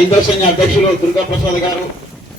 ఐదో సంఘ అధ్యక్షులు దుర్గాప్రసాద్ గారు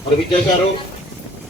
మరి విచ్చేశారు.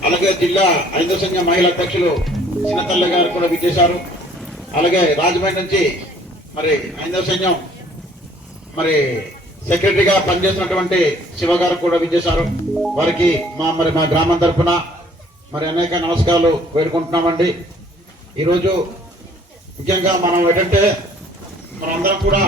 అలాగే జిల్లా ఐదో సంఘ మహిళా అధ్యక్షులు చిన్నతల్లి గారు కూడా విచ్చేశారు. అలాగే రాజమండ్రి నుంచి మరి ఐదో సంఘం మరి సెక్రటరీగా పనిచేసినటువంటి శివ గారు కూడా విచ్చేశారు. వారికి మా మరి మా గ్రామం తరఫున మరి అనేక నమస్కారాలు వేడుకుంటున్నామండి. ఈరోజు ముఖ్యంగా మనం ఏంటంటే మనందరం కూడా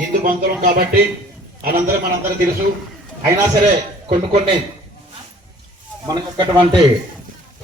హిందూ బంధువులం కాబట్టి అనందరం మనందరం తెలుసు. అయినా సరే కొన్ని కొన్ని మనకొక్కటువంటి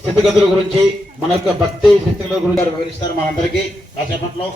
స్థితిగతుల గురించి మన యొక్క భక్తి స్థితిగతుల గురించి వివరిస్తారు మనందరికీ. కాసేపట్లో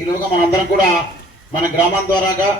ఈలోగా మనందరం కూడా మన గ్రామం ద్వారాగా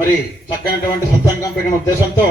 మరి చక్కనటువంటి సత్సంగం పెట్టిన ఉద్దేశంతో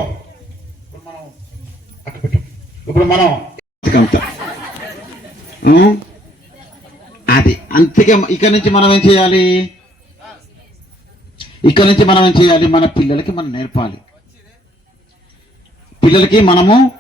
ఇప్పుడు మనం అటు పెట్టు. ఇప్పుడు మనం అది. అంతగా ఇక నుంచి మనం ఏం చేయాలి? ఇక్కడ నుంచి మనం ఏం చేయాలి? మన పిల్లలకి మనం నేర్పాలి. పిల్లలకి మనము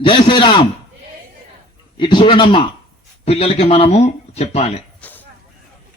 జయ శ్రీరామ్. ఇటు చూడండమ్మా. పిల్లలకి మనము చెప్పాలి.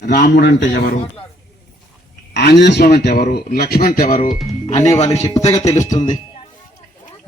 రాముడు అంటే ఎవరు? ఆంజనేయ స్వామి అంటే ఎవరు? లక్ష్మణ్ అంటే ఎవరు? అనే వాళ్ళకి చెప్తేగా తెలుస్తుంది.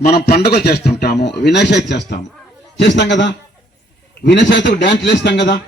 మనం పండుగ చేస్తుంటాము వినాయక చవితి చేస్తాము. చేస్తాం కదా? వినాయక చవితికి డ్యాన్స్ వేస్తాం కదా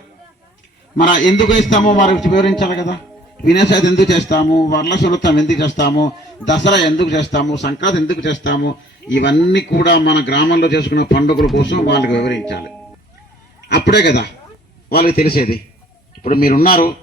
మన ఎందుకు ఇస్తామో వారికి వివరించాలి కదా? వినాయక ఎందుకు చేస్తాము? వరలక్ష్మృతం ఎందుకు చేస్తాము? దసరా ఎందుకు చేస్తాము? సంక్రాంతి ఎందుకు చేస్తాము? ఇవన్నీ కూడా మన గ్రామంలో చేసుకున్న పండుగల కోసం వాళ్ళకి వివరించాలి. అప్పుడే కదా వాళ్ళకి తెలిసేది. ఇప్పుడు మీరున్నారు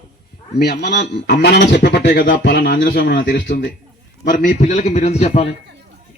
మీ అమ్మ నా- అమ్మ నాన్న చెప్పబట్టే కదా పలానా ఆంజనేయ స్వామి తెలుస్తుంది. మరి మీ పిల్లలకి మీరు ఎందుకు చెప్పాలి?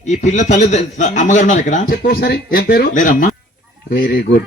ఈ పిల్ల తల్లి అమ్మగారు ఉన్నారు ఇక్కడ? చెప్పు ఒకసారి. ఏం పేరు? లేరమ్మా వెరీ గుడ్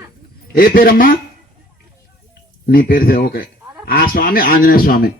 ఏ పేరమ్మా? నీ పేరు ఓకే. ఆ స్వామి ఆంజనేయ స్వామి.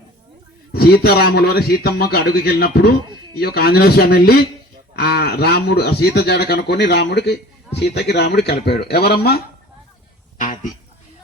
సీతారాముల వారి సీతమ్మకు అడుగుకి వెళ్ళినప్పుడు ఈ యొక్క ఆంజనేయ స్వామి వెళ్ళి ఆ రాముడు ఆ సీత జాడ కనుక్కొని రాముడికి సీతకి రాముడు కలిపాడు. ఎవరమ్మా? అది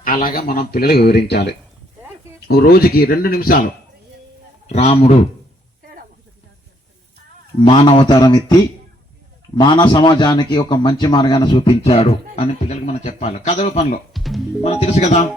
అలాగా మనం పిల్లలకు వివరించాలి. ఓ రోజుకి రెండు నిమిషాలు. రాముడు మానవతరం ఎత్తి మానవ సమాజానికి ఒక మంచి మార్గాన్ని చూపించాడు అని పిల్లలకు మనం చెప్పాలి. కథల పనిలో. మనకు తెలుసు కదా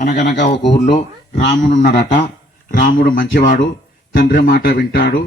అనగనగా ఒక ఊర్లో రాముడు ఉన్నాడట రాముడు మంచివాడు తండ్రి మాట వింటాడు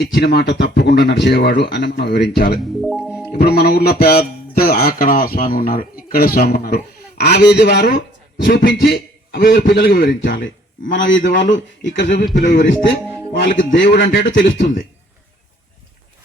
ఇచ్చిన మాట తప్పకుండా నడిచేవాడు అని మనం వివరించాలి. ఇప్పుడు మన ఊర్లో పెద్ద అక్కడ స్వామి ఉన్నారు ఇక్కడ స్వామి ఉన్నారు. ఆ వీధి వారు చూపించి అవి పిల్లలకు వివరించాలి. మన వీధి వాళ్ళు ఇక్కడ చూపించి పిల్లలు వివరిస్తే వాళ్ళకి దేవుడు అంటే తెలుస్తుంది.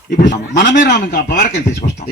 ఇప్పుడు మనమే రాము ఇంకా పవరకం తీసుకొస్తాం?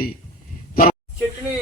చెట్టుని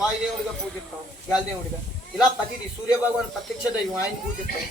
వాయుదేవుడిగా పూజిస్తాం గాలిదేవుడిగా. ఇలా ప్రతిది సూర్యభగవాన్ ప్రత్యక్ష దైవం ఆయన పూజిస్తాం.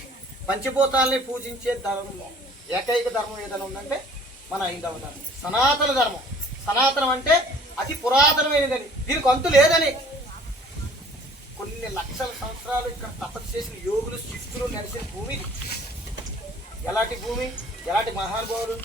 పంచభూతాలని పూజించే ధర్మం ఏకైక ధర్మం ఏదైనా ఉందంటే మన హైందవ ధర్మం. సనాతన ధర్మం. సనాతనం అంటే అతి పురాతనమైనదని. దీనికి అంతు లేదని. కొన్ని లక్షల సంవత్సరాలు ఇక్కడ తపస్సు చేసిన యోగులు శిష్యులు నడిచిన భూమి ఎలాంటి భూమి? ఎలాంటి మహానుభావులు?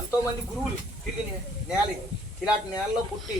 ఎంతోమంది గురువులు తిరిగి నేల ఇలాంటి నేలలో పుట్టి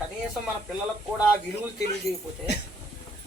కనీసం మన పిల్లలకు కూడా ఆ విలువలు తెలియజేయకపోతే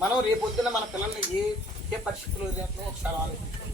మనం రేపొద్దున మన పిల్లల్ని ఏ ఏ పరిస్థితులు వదిలేస్తున్నాం ఒకసారి ఆలోచించండి.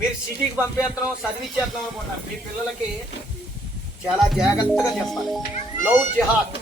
మీరు సిటీకి పంపేస్తాం చదివించేస్తున్నాం అనుకుంటారు మీ పిల్లలకి చాలా జాగ్రత్తగా చెప్పాలి. లవ్ జిహాద్.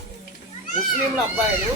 ముస్లింల అబ్బాయిలు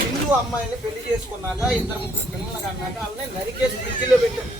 హిందూ అమ్మాయిని పెళ్ళి చేసుకున్నాక ఇద్దరు ముగ్గురు పిల్లలకు అన్నాక వాళ్ళని నరికేసి మిద్దిలో పెట్టారు.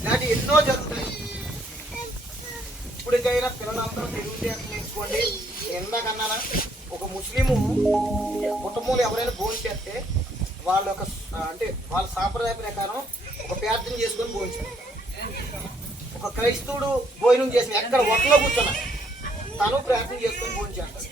ఇలాంటి ఎన్నో జరుగుతాయి. ఇప్పటికైనా పిల్లలందరూ తెలివితేటలు నేర్చుకోండి. ఎందాకన్నానా ఒక ముస్లిము కుటుంబంలో ఎవరైనా భోజనం చేస్తే వాళ్ళ యొక్క అంటే వాళ్ళ సాంప్రదాయ ప్రకారం ఒక ప్రార్థన చేసుకొని భోజనం. ఒక క్రైస్తవుడు భోజనం చేసిన ఎక్కడ ఒకలో కూర్చున్నా తను ప్రార్థన చేసుకొని భోజనం చేస్తాడు.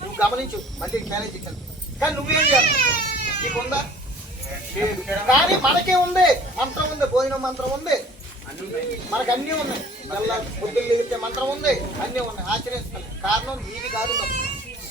నువ్వు గమనించు మళ్ళీ మేనేజ్ ఇచ్చాను. కానీ నువ్వేం చేస్తావు? నీకుందా? లేదు. కానీ మనకే ఉంది. మంత్రం ఉంది భోజనం మంత్రం ఉంది. మనకు అన్నీ ఉన్నాయి. నల్ల బుద్ధులు ఎగిరితే మంత్రం ఉంది అన్నీ ఉన్నాయి. ఆచరిస్తాను కారణం నీది కాదు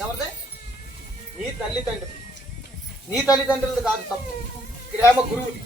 ఎవరిదే? నీ తల్లిదండ్రులు నీ తల్లిదండ్రులు కాదు తప్పు. గ్రామ గురువులు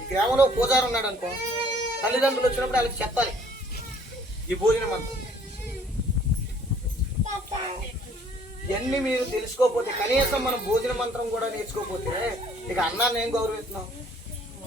ఈ గ్రామంలో పూజారు ఉన్నాడు అనుకో తల్లిదండ్రులు వచ్చినప్పుడు వాళ్ళకి చెప్పాలి. ఈ భోజనం మంత్రం ఇవన్నీ మీరు తెలుసుకోకపోతే కనీసం మనం భోజన మంత్రం కూడా నేర్చుకోకపోతే ఇక అన్నాన్ని ఏం గౌరవిస్తున్నాం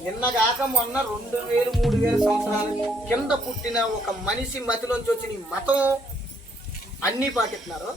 నిన్న కాక మొన్న రెండు వేలు మూడు వేల సంవత్సరాల కింద పుట్టిన ఒక మనిషి మతిలోంచి వచ్చిన ఈ మతం అన్నీ పాటిస్తున్నారు.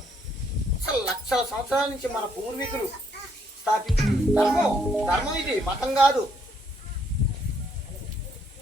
లక్షల లక్షల సంవత్సరాల నుంచి మన పూర్వీకులు స్థాపించిన ధర్మం. ధర్మం ఇది మతం కాదు.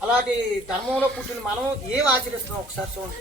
అలాంటి ధర్మంలో పుట్టిన మనం ఏం ఆచరిస్తున్నాం ఒకసారి చూడండి.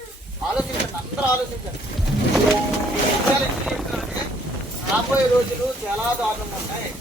ఆలోచించండి అందరూ ఆలోచించండి. రాబోయే రోజులు చాలా దారుణంగా ఉన్నాయి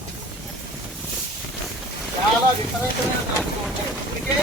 చాలా విపరీతమైన దారుణంగా ఉంటాయి. ఇప్పటికే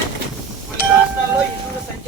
కొన్ని రాష్ట్రాల్లో హిందువుల సంఖ్య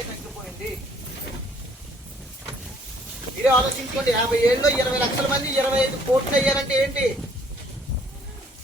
మీరే ఆలోచించుకోండి యాభై ఏళ్ళలో ఇరవై లక్షల మంది ఇరవై ఐదు కోట్లు అయ్యారంటే ఏంటి?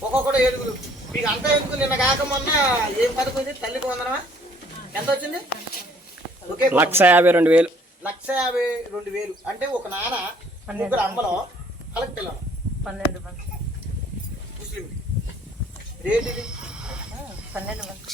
ఒక్కొక్కడు ఏడుగురు మీకు అంతా ఎందుకు? నిన్న కాక మొన్న ఏం పథకం ఇది? తల్లికి వందనమా? ఎంత వచ్చింది? ఒకే లక్ష యాభై రెండు వేలు. లక్ష యాభై రెండు వేలు. అంటే ఒక నాన్న ముగ్గురు అమ్మలో వాళ్ళకి పిల్లలు. పన్నెండు మంది. ముస్లిం. రేట్ ఇది? పన్నెండు మంది.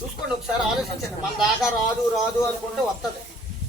చూసుకోండి ఒకసారి ఆలోచించండి. మన దాకా రాదు రాదు అనుకుంటే వస్తుంది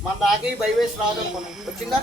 మన దాకా బైవేస్ రాదు అనుకున్నాం వచ్చిందా.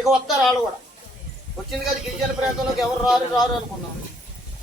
ఇక వస్తారు వాళ్ళు కూడా. వచ్చింది కదా గిరిజన ప్రాంతంలోకి ఎవరు రారు రారు అనుకున్నాం.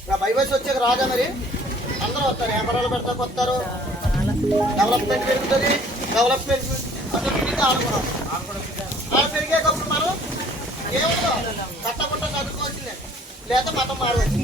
ఇక బైవేస్ వచ్చాక రాదా మరి? అందరూ వస్తారు. వ్యాపారాలు పెడతాకు వస్తారు డెవలప్మెంట్ పెరుగుతుంది. డెవలప్మెంట్ వస్తారు. వాళ్ళు పెరిగేటప్పుడు మనం ఏముందో కట్టకుండా చదువుకోవాల్సిందే. లేదా మతం మారవచ్చు.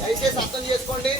దయచేసి అర్థం చేసుకోండి.